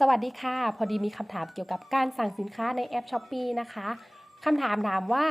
สวัสดีค่ะ พอดีมีคำถามเกี่ยวกับการสั่งสินค้าในแอป s h อ p e e นะคะคำถามถามว่า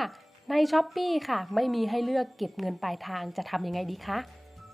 ใน s h อ p e e ค่ะ ไม่มีให้เลือกเก็บเงินปลายทางจะทำยังไงดีคะ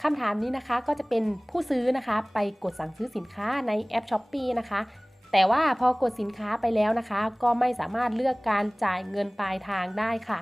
คำถามนี้นะคะก็จะเป็นผู้ซื้อนะคะ ไปกดสั่งซื้อสินค้าในแอป s h อ p e e นะคะ แต่ว่าพอกดสินค้าไปแล้วนะคะ ก็ไม่สามารถเลือกการจ่ายเงินปลายทางได้ค่ะ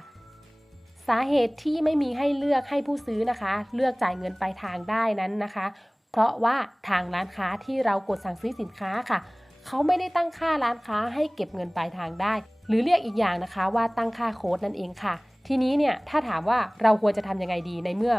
สาเหตุที่ไม่มีให้เลือกให้ผู้ซื้อนะคะ เลือกจ่ายเงินปลายทางได้นั้นนะคะ เพราะว่าทางร้านค้าที่เรากดสั่งซื้อสินค้าค่ะ เขาไม่ได้ตั้งค่าร้านค้าให้เก็บเงินปลายทางได้ หรือเรียกอีกอย่างนะคะว่าตั้งค่าโค้ดนั่นเองค่ะ ทีนี้เนี่ยถ้าถามว่าเราควรจะทำยังไงดีในเมื่อ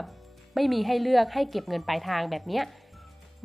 ไม่มีให้เลือกให้เก็บเงินปลายทางแบบนี้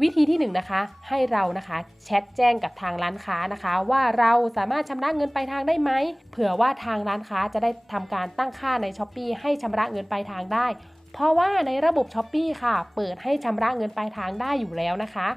วิธีที่1นงนะคะให้เรานะคะแชทแจ้งกับทางร้านค้านะคะ ว่าเราสามารถชำระเงินปลายทางได้ไหมเผื่อว่าทางร้านค้าจะได้ทำการตั้งค่าในช้อปปีให้ชำระเงินปลายทางได้ เพราะว่าในระบบช้อปปีค่ะ เปิดให้ชำระเงินปลายทางได้อยู่แล้วนะคะ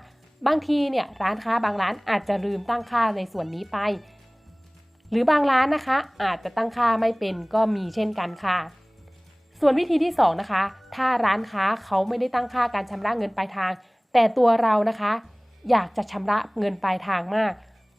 บางทีเนี่ยร้านค้าบางร้านอาจจะลืมตั้งค่าในส่วนนี้ไป หรือบางร้านนะคะ อาจจะตั้งค่าไม่เป็นก็มีเช่นกันค่ะ ส่วนวิธีที่ 2 นะคะ ถ้าร้านค้าเขาไม่ได้ตั้งค่าการชำระเงินปลายทาง แต่ตัวเรานะคะ อยากจะชำระเงินปลายทางมาก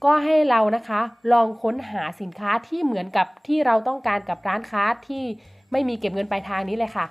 ก็ให้เรานะคะลองค้นหาสินค้าที่เหมือนกับที่เราต้องการกับร้านค้าที่ไม่มีเก็บเงินปลายทางนี้เลยค่ะ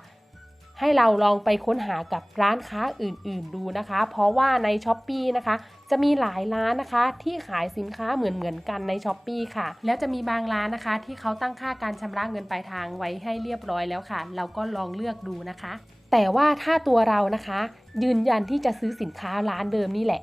ให้เราลองไปค้นหากับร้านค้าอื่นๆดูนะคะ เพราะว่าใน s h อ p e e นะคะ จะมีหลายร้านนะคะ ที่ขายสินค้าเหมือนๆกันใน s h อ p e e ค่ะ แล้วจะมีบางร้านนะคะ ที่เขาตั้งค่าการชำระเงินปลายทางไว้ให้เรียบร้อยแล้วค่ะ เราก็ลองเลือกดูนะคะ แต่ว่าถ้าตัวเรานะคะ ยืนยันที่จะซื้อสินค้าร้านเดิมนี่แหละ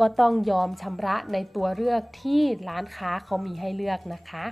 ก็ต้องยอมชำระในตัวเลือกที่ร้านค้าเขามีให้เลือกนะคะ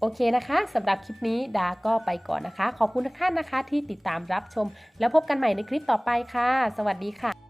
โอเคนะคะสำหรับคลิปนี้ดาก็ไปก่อนนะคะ ขอบคุณทุกท่านนะคะที่ติดตามรับชม แล้วพบกันใหม่ในคลิปต่อไปค่ะ สวัสดีค่ะ